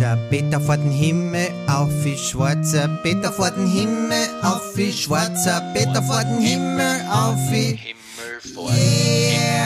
Schwarzer Peter vor den Himmel, auf wie schwarzer Peter vor den Himmel, auf wie schwarzer Peter vor den Himmel, auf wie Himmel vor Yeah.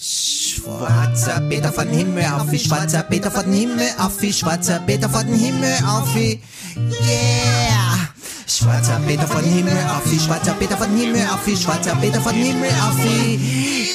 Schwarzer Peter von Himmel auf wie schwarzer Peter von Himmel auf wie schwarzer Peter von Himmel auf wie Yeah. Schwarzer Peter von Himmel auf wie schwarzer Peter von Himmel auf wie schwarzer Peter von Himmel auf wie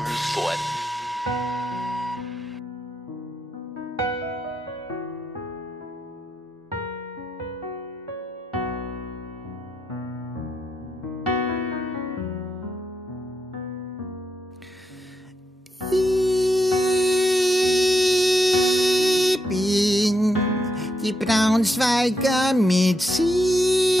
Braunschweiger mit sie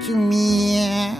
zu mir.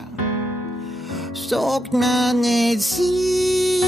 Sagt man nicht sie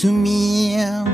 zu mir.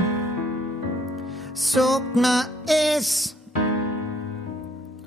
Sagt man es.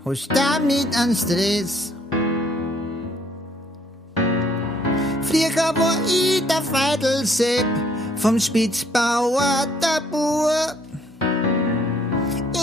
Hast damit einen Stress. Früher war ich der Feidelsepp vom Spitzbauer der Bub.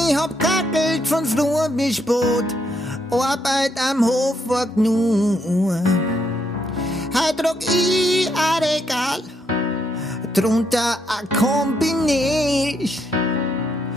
Ich hab kackelt von früh bis spät, Arbeit am Hof war genug. Heute trag ich ein Regal, drunter ein Kombinés.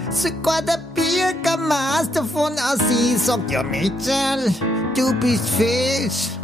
Sogar der Bürgermeister von Assis sagt, ja Mitchell, du bist fest.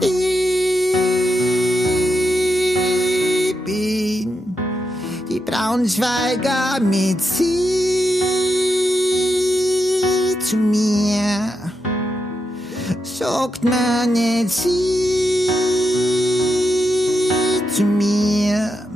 Ich bin die Braunschweiger mit sie mir. Sagt man nicht sie zu mir.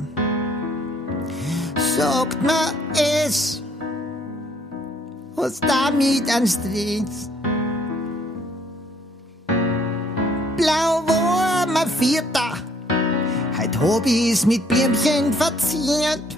Sagt man es, was damit an Stress. Blau war mein Vierter. Heut hab ich's mit Blümchen verziert.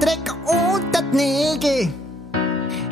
Dreck unter die Nägel.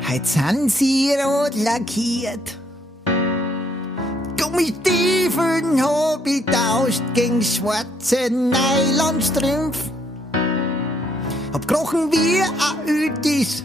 Heut sind sie rot lackiert. Gummistiefeln hab ich tauscht gegen schwarze Nylonstrümpf. Hab krochen wie a Ütis.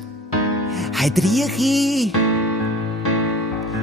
Heut riech ich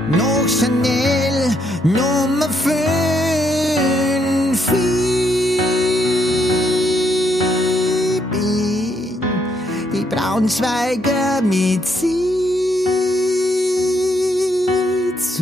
noch Chanel Nummer 5. Ich bin die Braunschweiger mit sie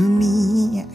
mir.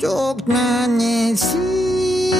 Sagt man nicht sie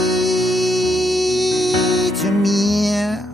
zu mir.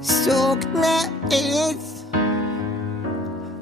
Sagt man es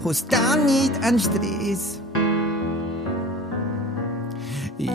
hast da nicht an Stress. Ich,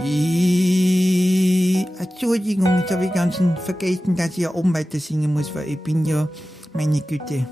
Entschuldigung, jetzt habe ich ganz vergessen, dass ich ja oben weiter singen muss, weil ich bin ja, meine Güte,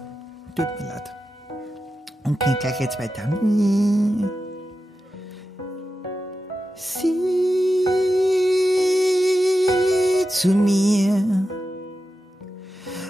tut mir leid. Okay, gleich jetzt weiter. Sie zu mir,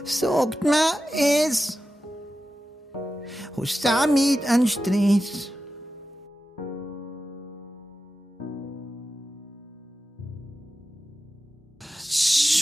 sagt man es, hast damit an Stress.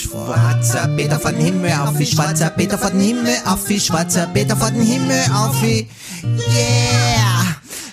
Schwarzer Peter von Himmel auf wie schwarzer Peter von Himmel auf wie schwarzer Peter von Himmel auf Yeah!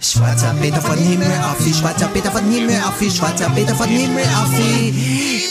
Schwarzer Peter von Himmel auf wie schwarzer Peter von Himmel auf wie schwarzer Peter von Himmel auf wie